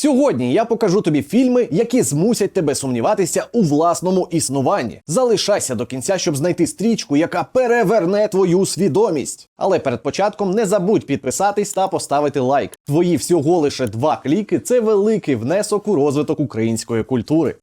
Сьогодні я покажу тобі фільми, які змусять тебе сумніватися у власному існуванні. Залишайся до кінця, щоб знайти стрічку, яка переверне твою свідомість. Але перед початком не забудь підписатись та поставити лайк. Твої всього лише два кліки це великий внесок у розвиток української культури.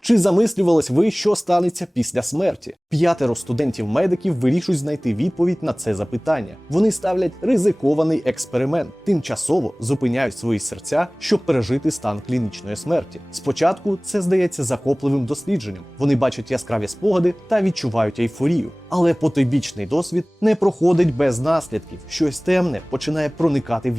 Чи замислювались ви, що станеться після смерті? П'ятеро студентів-медиків вирішують знайти відповідь на це запитання. Вони ставлять ризикований експеримент, тимчасово зупиняють свої серця, щоб пережити стан клінічної смерті. Спочатку це здається захопливим дослідженням. Вони бачать яскраві спогади та відчувають ейфорію. Але потойбічний досвід не проходить без наслідків. Щось темне починає проникати в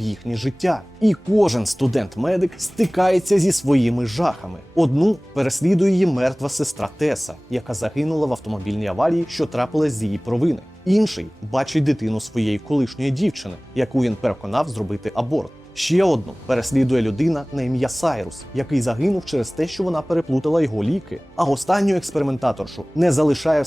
їхнє життя. І кожен студент-медик стикається зі своїми жахами. Одну переслідує її мертва сестра Теса, яка загинула в автомобільній аварії, що трапилась з її провини. Інший бачить дитину своєї колишньої дівчини, яку він переконав зробити аборт. Ще одну переслідує людина на ім'я Сайрус, який загинув через те, що вона переплутала його ліки. А останню експериментаторшу не залишає в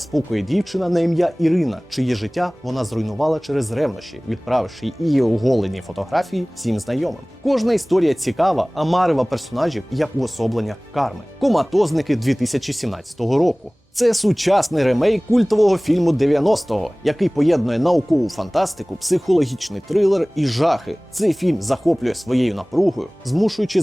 спокої дівчина на ім'я Ірина, чиє життя вона зруйнувала через ревнощі, відправивши її оголені фотографії всім знайомим. Кожна історія цікава, а марева персонажів як уособлення карми. Коматозники 2017 року. Це сучасний ремейк культового фільму 90-го, який поєднує наукову фантастику, психологічний трилер і жахи. Цей фільм захоплює своєю напругою, змушуючи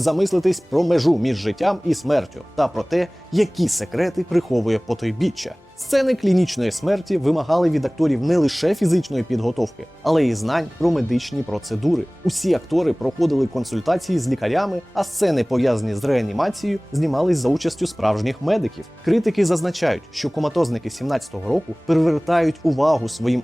замислитись про межу між життям і смертю та про те, які секрети приховує потойбіччя. Сцени клінічної смерті вимагали від акторів не лише фізичної підготовки, але й знань про медичні процедури. Усі актори проходили консультації з лікарями, а сцени, пов'язані з реанімацією, знімались за участю справжніх медиків. Критики зазначають, що коматозники 17-го року привертають увагу своїм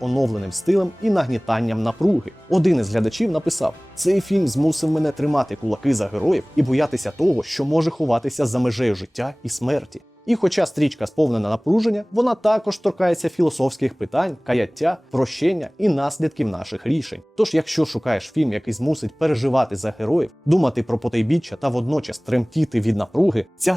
оновленим стилем і нагнітанням напруги. Один із глядачів написав: цей фільм змусив мене тримати кулаки за героїв і боятися того, що може ховатися за межею життя і смерті. І хоча стрічка сповнена напруження, вона також торкається філософських питань, каяття, прощення і наслідків наших рішень. Тож, якщо шукаєш фільм, який змусить переживати за героїв, думати про потайбіччя та водночас тремтіти від напруги, ця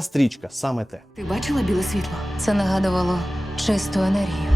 стрічка саме те. Ти бачила біле світло? Це нагадувало чисту енергію.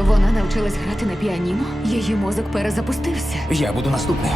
Вона навчилась грати на піаніно, її мозок перезапустився. Я буду наступний.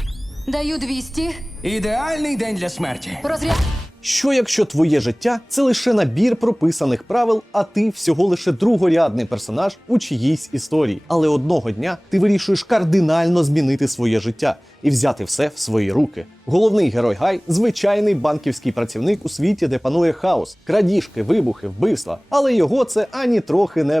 Даю 200. Ідеальний день для смерті. Розряд. Що якщо твоє життя це лише набір прописаних правил, а ти всього лише другорядний персонаж у чиїсь історії? Але одного дня ти вирішуєш кардинально змінити своє життя і взяти все в свої руки. Головний герой Гай звичайний банківський працівник у світі, де панує хаос, крадіжки, вибухи, вбивства. Але його це ані трохи не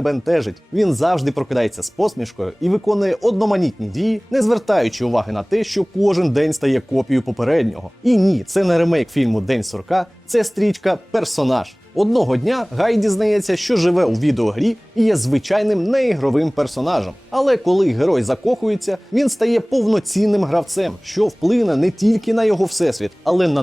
бентежить. Він завжди прокидається з посмішкою і виконує одноманітні дії, не звертаючи уваги на те, що кожен день стає копією попереднього. І ні, це не ремейк фільму День сурка, це стрічка персонаж. Одного дня Гай дізнається, що живе у відеогрі і є звичайним неігровим персонажем. Але коли герой закохується, він стає повноцінним гравцем, що вплине не тільки на його всесвіт, але на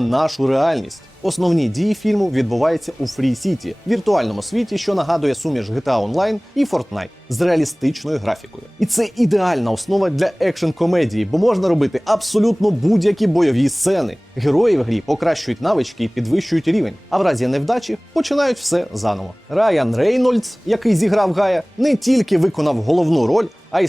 нашу реальність. Основні дії фільму відбуваються у Фрі Сіті, віртуальному світі, що нагадує суміш GTA Online і Fortnite з реалістичною графікою. І це ідеальна основа для екшн комедії, бо можна робити абсолютно будь-які бойові сцени. Герої в грі покращують навички і підвищують рівень, а в разі невдачі починають все заново. Райан Рейнольдс, який зіграв Гая, не тільки виконав головну роль, а й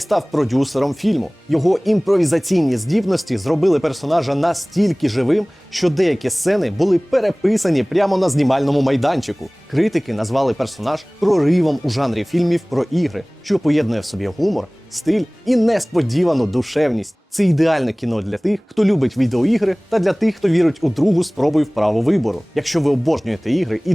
став продюсером фільму. Його імпровізаційні здібності зробили персонажа настільки живим, що деякі сцени були переписані прямо на знімальному майданчику. Критики назвали персонаж проривом у жанрі фільмів про ігри, що поєднує в собі гумор, стиль і несподівану душевність. Це ідеальне кіно для тих, хто любить відеоігри, та для тих, хто вірить у другу спробу в право вибору. Якщо ви обожнюєте ігри і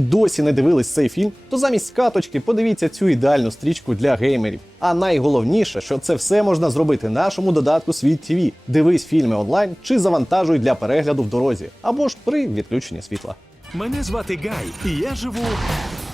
досі не дивились цей фільм, то замість каточки подивіться цю ідеальну стрічку для геймерів. А найголовніше, що це все можна зробити нашому додатку Світ ТВ. Дивись фільми онлайн чи завантажуй для перегляду в дорозі, або ж при відключенні світла. Мене звати Гай, і я живу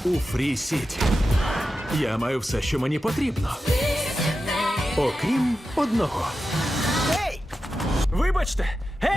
у Фрі Сіті. Я маю все, що мені потрібно. Окрім одного. Гей! Вибачте! Гей!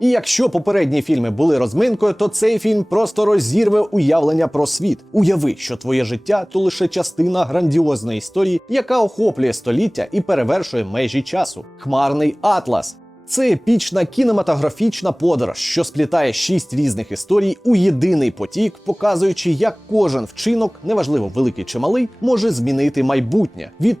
І якщо попередні фільми були розминкою, то цей фільм просто розірве уявлення про світ. Уяви, що твоє життя то лише частина грандіозної історії, яка охоплює століття і перевершує межі часу. Хмарний атлас. Це епічна кінематографічна подорож, що сплітає шість різних історій у єдиний потік, показуючи, як кожен вчинок, неважливо великий чи малий, може змінити майбутнє. Від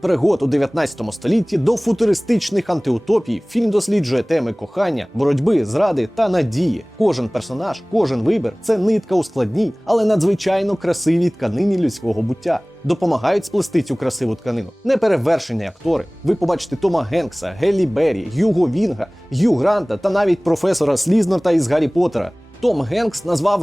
пригод у 19 столітті до футуристичних антиутопій фільм досліджує теми кохання, боротьби, зради та надії. Кожен персонаж, кожен вибір це нитка у складній, але надзвичайно красивій тканині людського буття. Допомагають сплести цю красиву тканину неперевершені актори. Ви побачите Тома Генкса, Геллі Беррі, Юго Вінга, Ю Гранта та навіть професора Слізнерта із Гаррі Поттера. Том Генкс назвав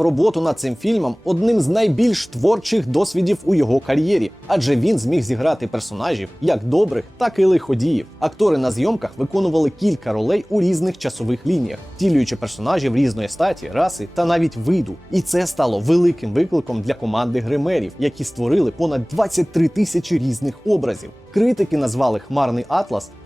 роботу над цим фільмом одним з найбільш творчих досвідів у його кар'єрі, адже він зміг зіграти персонажів як добрих, так і лиходіїв. Актори на зйомках виконували кілька ролей у різних часових лініях, втілюючи персонажів різної статі, раси та навіть виду. І це стало великим викликом для команди гримерів, які створили понад 23 тисячі різних образів. Критики назвали Хмарний Атлас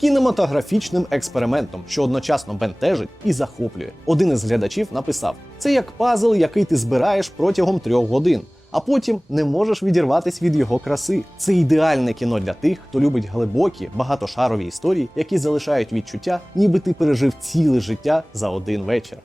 кінематографічним експериментом, що одночасно бентежить і захоплює. Один із глядачів написав: це як пазл, який ти збираєш протягом трьох годин. А потім не можеш відірватись від його краси. Це ідеальне кіно для тих, хто любить глибокі, багатошарові історії, які залишають відчуття, ніби ти пережив ціле життя за один вечір.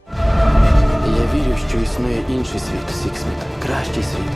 Я вірю, що існує інший світ, Сіксміт, кращий світ.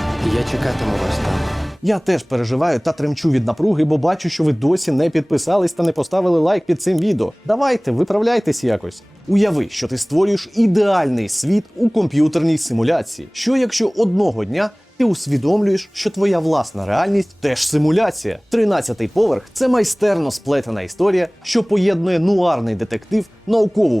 Я чекатиму вас там. Я теж переживаю та тремчу від напруги, бо бачу, що ви досі не підписались та не поставили лайк під цим відео. Давайте, виправляйтесь якось. Уяви, що ти створюєш ідеальний світ у комп'ютерній симуляції. Що якщо одного дня ти усвідомлюєш, що твоя власна реальність теж симуляція. Тринадцятий поверх це майстерно сплетена історія, що поєднує нуарний детектив, наукову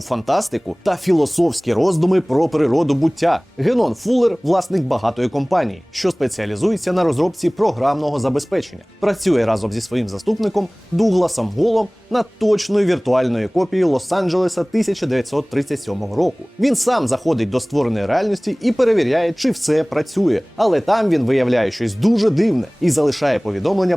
фантастику та філософські роздуми про природу буття. Генон Фуллер власник багатої компанії, що спеціалізується на розробці програмного забезпечення. Працює разом зі своїм заступником Дугласом Голом над точною віртуальною копією Лос-Анджелеса 1937 року. Він сам заходить до створеної реальності і перевіряє, чи все працює. Але там він виявляє щось дуже дивне і залишає повідомлення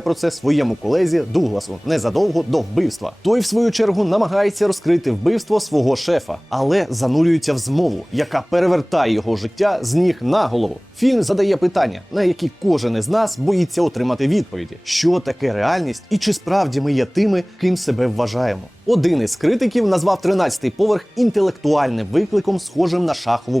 про це своєму колезі Дугласу незадовго до вбивства. Той, в свою чергу, намагається розкрити вбивство свого шефа, але занурюється в змову, яка перевертає його життя з ніг на голову. Фільм задає питання, на які кожен із нас боїться отримати відповіді: що таке реальність і чи справді ми є тими, ким себе вважаємо. Один із критиків назвав 13-й поверх інтелектуальним викликом, схожим на шахову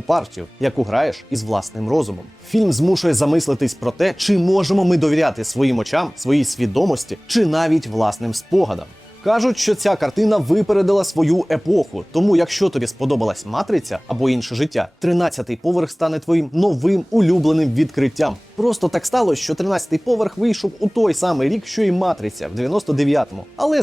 партію, яку граєш із власним розумом. Фільм змушує замислитись про те, чи можемо ми довіряти своїм очам, своїй свідомості, чи навіть власним спогадам. Кажуть, що ця картина випередила свою епоху. Тому, якщо тобі сподобалась матриця або інше життя, 13-й поверх стане твоїм новим улюбленим відкриттям. Просто так сталося, що 13-й поверх вийшов у той самий рік, що і матриця в 99-му, але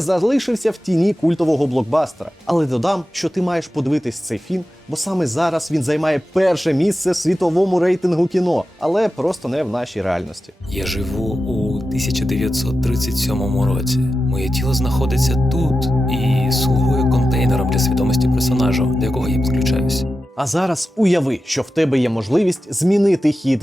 залишився в тіні культового блокбастера. Але додам, що ти маєш подивитись цей фільм, бо саме зараз він займає перше місце в світовому рейтингу кіно, але просто не в нашій реальності. Я живу у 1937 році. Моє тіло знаходиться тут і слугує контейнером для свідомості персонажа, до якого я підключаюсь. А зараз уяви, що в тебе є можливість змінити хід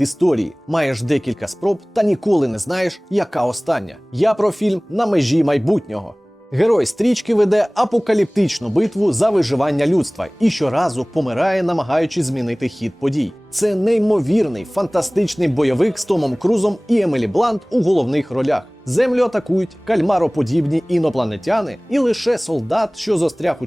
історії. Маєш декілька спроб та ніколи не знаєш, яка остання. Я про фільм на межі майбутнього. Герой стрічки веде апокаліптичну битву за виживання людства і щоразу помирає, намагаючись змінити хід подій. Це неймовірний фантастичний бойовик з Томом Крузом і Емілі Блант у головних ролях. Землю атакують кальмароподібні інопланетяни, і лише солдат, що застряг у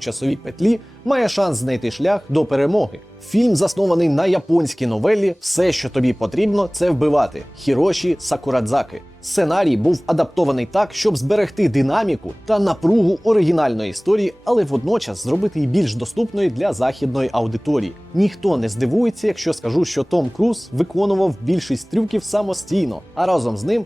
часовій петлі, має шанс знайти шлях до перемоги. Фільм заснований на японській новелі Все, що тобі потрібно, це вбивати Хіроші Сакурадзаки. Сценарій був адаптований так, щоб зберегти динаміку та напругу оригінальної історії, але водночас зробити її більш доступною для західної аудиторії. Ніхто не здивується, якщо скажу, що Том Круз виконував більшість трюків самостійно, а разом з ним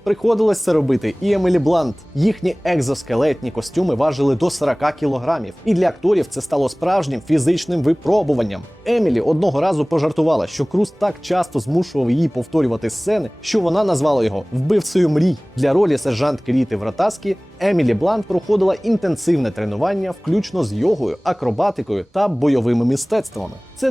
приходилось це робити і Емілі Блант. Їхні екзоскелетні костюми важили до 40 кілограмів, і для акторів це стало справжнім фізичним випробуванням. Емілі одного разу пожартувала, що Круз так часто змушував її повторювати сцени, що вона назвала його вбивцею мрій. Для ролі сержантки Ріти Вратаскі Емілі Блант проходила інтенсивне тренування, включно з йогою, акробатикою та бойовими мистецтвами. Це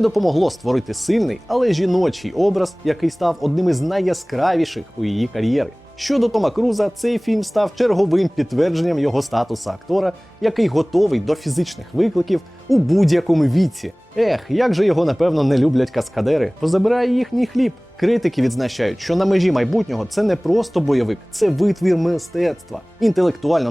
допомогло створити сильний, але жіночий образ, який став одним із найяскравіших у її кар'єри. Щодо Тома Круза, цей фільм став черговим підтвердженням його статусу актора, який готовий до фізичних викликів у будь-якому віці. Ех, як же його напевно не люблять каскадери, позабирає їхній хліб. Критики відзначають, що на межі майбутнього це не просто бойовик, це витвір мистецтва, інтелектуально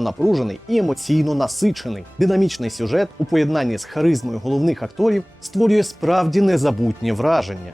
напружений і емоційно насичений. Динамічний сюжет у поєднанні з харизмою головних акторів створює справді незабутнє враження.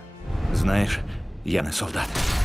Знаєш, я не солдат.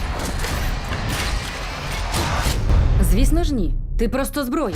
Звісно ж ні. Ти просто зброя.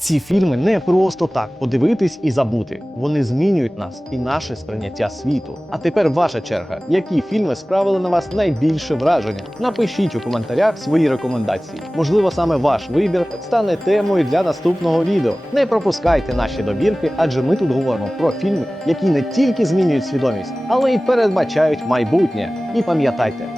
Ці фільми не просто так подивитись і забути. Вони змінюють нас і наше сприйняття світу. А тепер ваша черга. Які фільми справили на вас найбільше враження? Напишіть у коментарях свої рекомендації. Можливо, саме ваш вибір стане темою для наступного відео. Не пропускайте наші добірки, адже ми тут говоримо про фільми, які не тільки змінюють свідомість, але й передбачають майбутнє. І пам'ятайте,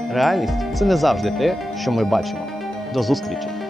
реальність це не завжди те, що ми бачимо. До зустрічі!